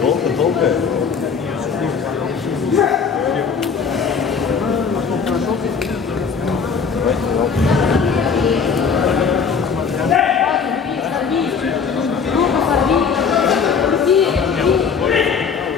Долго, долго.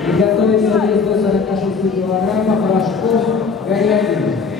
Приготовиться вес до 46 килограммов, Рожков, Горянин.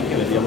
Подтыкивать, я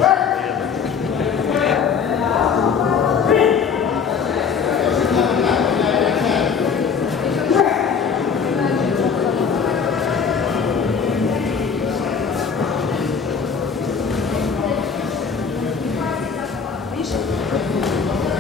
Видишь?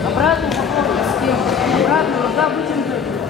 Обратно. Обратно, нога вытянута.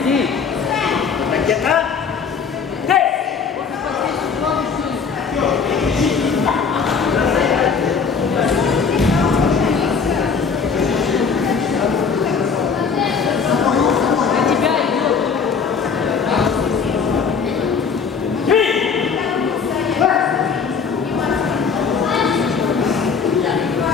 aqui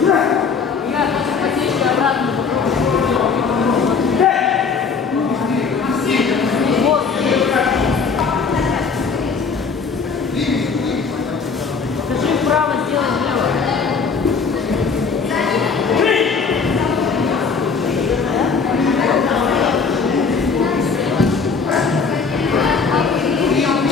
ぐらい。